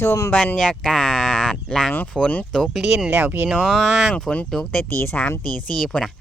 ชมบรรยากาศหลังฝนตกลิ้นแล้วพี่น้อง ฝนตกแต่ตีสามตีสี่พุ่นอะ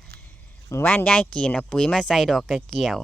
หมู่บ้านย่ายกินเอาปุ๋ยมาใส่ดอกกระเกี่ยว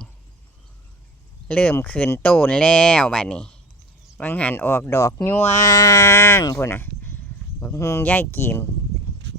เริ่มขึ้นต้นแล้วบัดนี้วังหันออกดอกย่วงพุ่นอะบักฮงย่ายกิน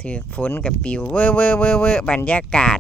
ถือฝนกับปิวเวอเวอเวอเวอบรรยากาศ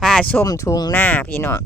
พาชมทุ่งหน้าพี่น้อง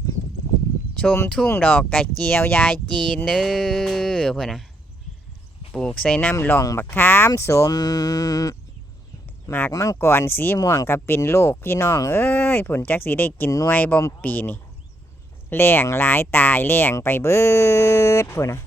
ชมทุ่งดอกกระเจียวยายจีนเด้อพุ่นอะ ปลูกใส่น้ำหลองบักขามสม หมากมังกรสีม่วงก็เป็นโลกพี่น้อง เอ้ยผลจักสีได้กินน่วยบอมปีนี่แรงหลายตายแรงไปเบิดพุ่นนะ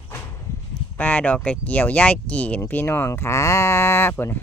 ปลาดอกกระเกี่ยวย่ายกีนพี่น้องค่ะพุ่นนะ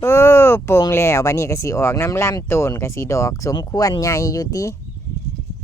เออโป่งแล้วบันนี้ก็สิออกน้ำล่ำต้นก็สิดอกสมควรใหญ่อยู่ติ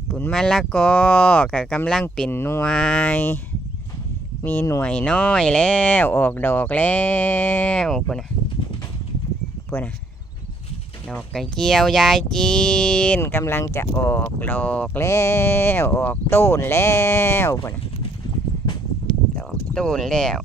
ปุ่นมะละกอก็กำลังเป็นน่วย มีหน่วยน้อยแล้วออกดอกแล้วพวกน่ะพวกน่ะดอกกระเจียวยายจีนกำลังจะออกดอกแล้วออกต้นแล้วพวกน่ะดอกต้นแล้ว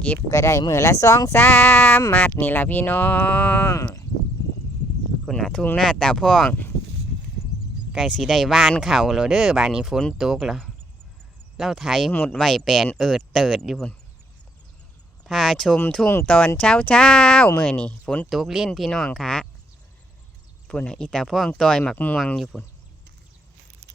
เก็บก็ได้มือละสองสามมัดนี่ละพี่น้องคุณน่ะทุ่งหน้าตาพ่องไก่สีได้วานเข่าแล้วเด้อบานนี้ฝนตกแล้ว เล่าไถหมุดไหวแปนเอิดเติดอยู่พุ่นพาชมทุ่งตอนเช้าเช้าๆมื่อนี่ฝนตกลิ้นพี่น้องคะพุ่นน่ะอีตาพ่องตอยหมักม่วงอยู่พุ่น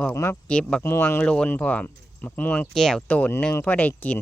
ออกมาเก็บบักม่วงโลนพร้อมหมักม่วงแก้วโตนหนึ่งพ่อได้กิน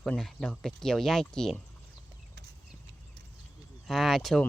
พุ่นน่ะดอกกระเกี่ยวย่ายกินพาชม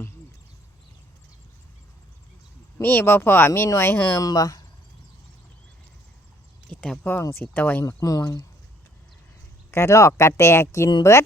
มีบ่พอมีหน่วยเฮิมบ่ อิตาพ่องสิตอยหมักม่วงกระลอกกระแตกินเบิด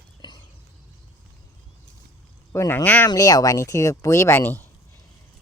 เพื่นหนางามเลี้ยวบานี่ถือปุ๋ยบานี่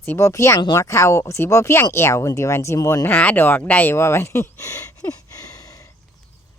สิบ่เพียงหัวเขาสิบ่เพียงแอวพุ่นที่วันสิมนหาดอกได้ว่าบานี้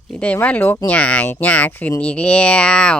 สิได้มาลูกหญ้าหญ้าขึ้นอีกแล้ว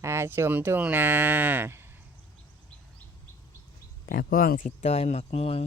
พาชมทุ่งนาแตาพ่องสิตอยหมักม่วง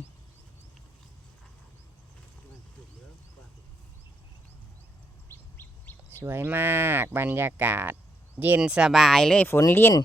สวยมากบรรยากาศ เย็นสบายเลยฝนลิ่น